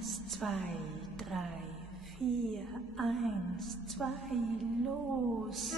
Eins, zwei, drei, vier, eins, zwei, los.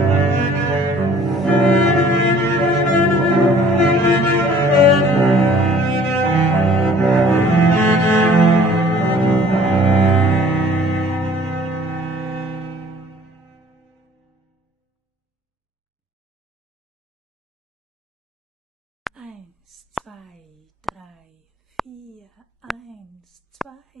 Eins, zwei, drei, vier, eins, zwei,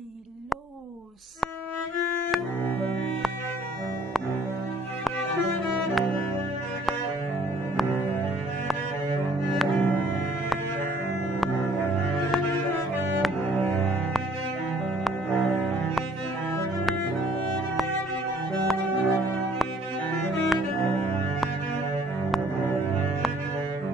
los.